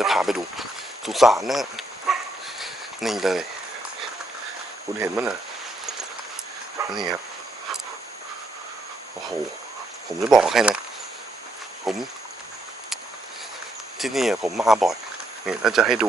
จะพาไปดูสุสานนะนี่เลย คุณเห็นมั้ยเลยนี่ครับ โอ้โห ผมจะบอกให้นะ ผม ที่นี่ผมมาบ่อย นี่น่าจะให้ดู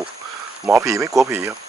หมอผีไม่กลัวผีครับ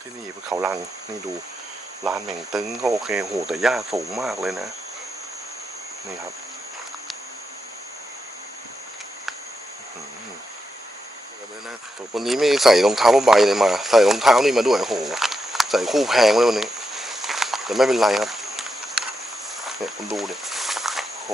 ที่นี่เป็นเขาลัง นี่ดูร้านแม่งตึงก็โอเคโหแต่หญ้าสูงมากเลยนะ นี่ครับอื้อหือเลยนะ วันนี้ไม่ใส่รองเท้าผ้าใบเลยมา ใส่รองเท้านี่มาด้วยโอ้โห ใส่คู่แพงเลยวันนี้ แต่ไม่เป็นไรครับ เนี่ยคุณดูดิโอ้โห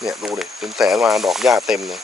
เนี่ยดูดิเป็นแสนมาดอกหญ้าเต็มเลย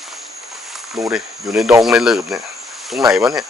ดูดิ อยู่ในดงในหลืบเนี่ย ตรงไหนวะเนี่ย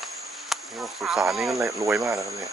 โอ้สุสานนี่ก็รวยมากนะครับเนี่ย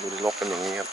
ดูดิลกกันอย่างนี้ครับ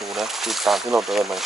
ดูนะคือตามที่เราเดินมา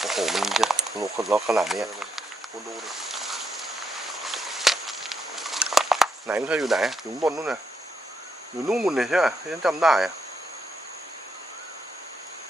โอ้โห มันเยอะ ลกล็อกขนาดเนี้ยคุณดูดิไหนมันเธออยู่ไหน อยู่ข้างบนนู่นน่ะ อยู่นู่นเนี่ยใช่ไหมที่ฉันจำได้อะ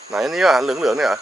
ไหนอันนี้วะเหลืองๆเนี่ยเหรอ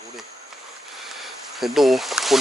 ดูดิเห็นดูคุณ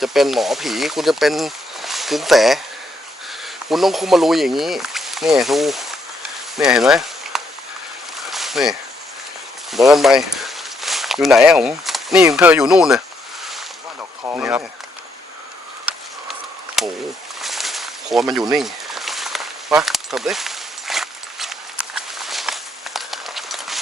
จะเป็นหมอผี คุณจะเป็นสินแส คุณต้องคุมมาลุยอย่างนี้ นี่ดูเนี่ยเห็นไหมนี่ เดินไป อยู่ไหนอะผม นี่เธออยู่นู่นเนี่ยว่าดอกทองนี่ครับโอ้โหโคนมันอยู่นี่มาเถิบดิ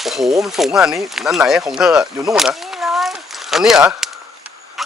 โอ้โห มันสูงขนาดนี้นั่นไหนของเธออะอยู่นู่นนะนี่เลยอันนี้เหรอ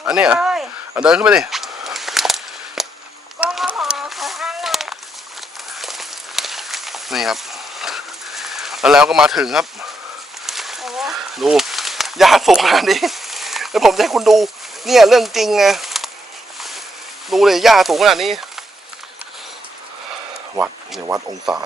อันนี้เหรอเลยอะเดินขึ้นไปดิก็มาขอขอทานเลยนี่ครับ แล้วแล้วก็มาถึงครับ โอ้ดูยาสูงขนาดนี้ แล้วผมจะให้คุณดู เนี่ยเรื่องจริงไงดูเลยหญ้าสูงขนาดนี้ วัดเนี่ยวัดองศา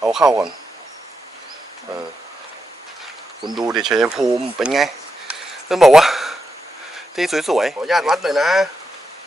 เอาเข้าก่อน เออ คุณดูดิชัยภูมิเป็นไงต้องบอกว่า ที่สวยๆขออนุญาตวัดหน่อยนะ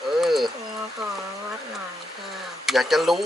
เออมาขอวัดหน่อยค่ะอยากจะรู้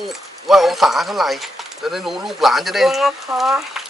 ว่าองศาเท่าไหร่ จะได้รู้ลูกหลานจะได้วงพอ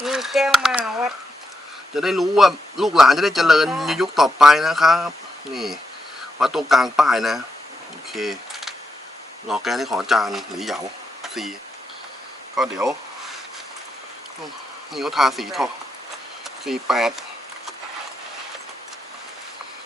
มีแก้วมาวัด จะได้รู้ว่าลูกหลานจะได้เจริญในยุคต่อไปนะครับ นี่วัดตรงกลางป้ายนะ โอเครอแกได้ขอจานหรือเหยาสีก็เดี๋ยวอืมนี่เขาทาสีทองสี่แปด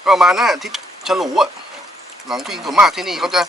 ก็ประมาณน่ะทิศฉลูอะหลังพิงส่วนมากที่นี่เขาจะ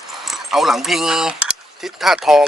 เอาหลังพิงทิศธาตุทอง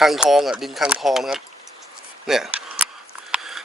คางทองอะดินคางทองนะครับ เนี่ย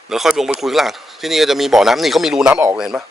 เดี๋ยวค่อยลงไปคุยข้างล่าง ที่นี่ก็จะมีบ่อน้ำนี่เขามีรูน้ำออกเลยเห็นปะ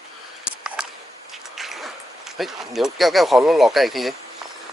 เฮ้ยเดี๋ยวแก้วแก้วขอรถหลอกแกอีกทีนึง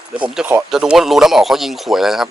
เดี๋ยวผมจะขอจะดูว่ารูน้ำออกเขายิงข่วยอะไรนะครับ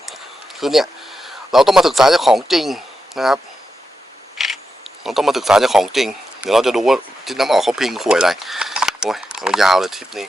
คือเนี่ย เราต้องมาศึกษาจากของจริงนะครับเราต้องมาศึกษาจากของจริง เดี๋ยวเราจะดูว่าที่น้ำออกเขาพิงข่วยอะไรโอ้ยเอายาวเลยทริปนี้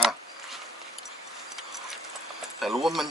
อะแต่รู้ว่ามัน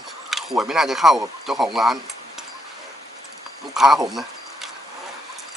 ข่วยไม่น่าจะเข้ากับเจ้าของร้าน ลูกค้าผมนะ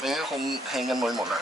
นก็คงเฮงกันหมดหมดแล้ว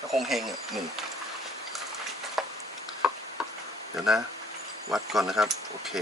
ก็คงเฮงอะหนึ่งเดี๋ยวนะ วัดก่อนนะครับ โอเค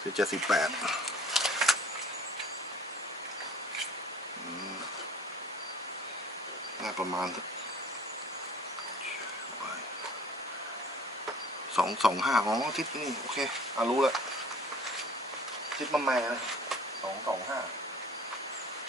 คือเจ็ดสิบแปดน่าประมาณสักสองสองห้าอ๋อทิศนี่ โอเคอะรู้แล้วทิศมาแม่นะสองสองห้า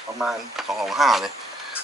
ประมาณสองของห้าเลย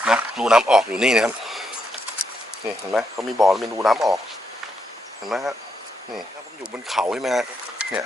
นะรูน้ำออกอยู่นี่นะครับนี่เห็นไหมเขามีบ่อแล้วมีรูน้ำออก เห็นไหมฮะนี่ถ้าผมอยู่บนเขาใช่ไหมฮะเนี่ย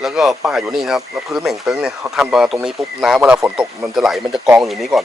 แล้วก็ป้ายอยู่นี่นะครับแล้วพื้นเหม่งตึงเนี่ยเขาทำมาตรงนี้ปุ๊บน้ำเวลาฝนตกมันจะไหลมันจะกองอยู่นี้ก่อน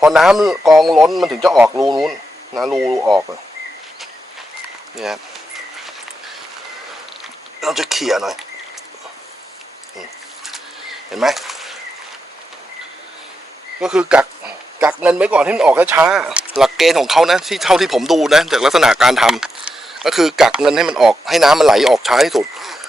พอน้ำกองล้นมันถึงจะออกรูนู้นนะรูออกเนี่ยเราจะเขี่ยหน่อยเห็นไหม ก็คือกักกักเงินไว้ก่อนให้มันออกช้าๆหลักเกณฑ์ของเขานะที่เท่าที่ผมดูนะ จากลักษณะการทำก็คือกักเงินให้มันออกให้น้ำมันไหลออกช้าที่สุด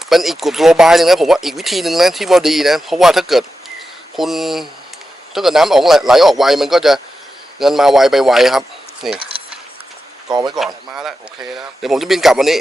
เป็นอีกกุศโลบายหนึ่งนะผมว่าอีกวิธีหนึ่งนะที่ว่าดีนะ เพราะว่าถ้าเกิดคุณถ้าเกิดน้ำออกไหลไหลออกไวมันก็จะเงินมาไวไปไวครับ นี่กองไว้ก่อนมาแล้วโอเคนะครับเดี๋ยวผมจะบินกลับวันนี้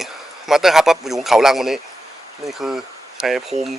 มาสเตอร์ฮับครับอยู่บนเขาลังวันนี้ นี่คือชัยภูมิ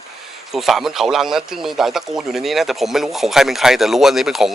สุสานบนเขาลังนะซึ่งมีหลายตระกูลอยู่ในนี้นะแต่ผมไม่รู้ของใครเป็นใคร แต่รู้ว่าอันนี้เป็นของ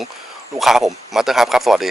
ลูกค้าผมมาสเตอร์ฮับครับสวัสดี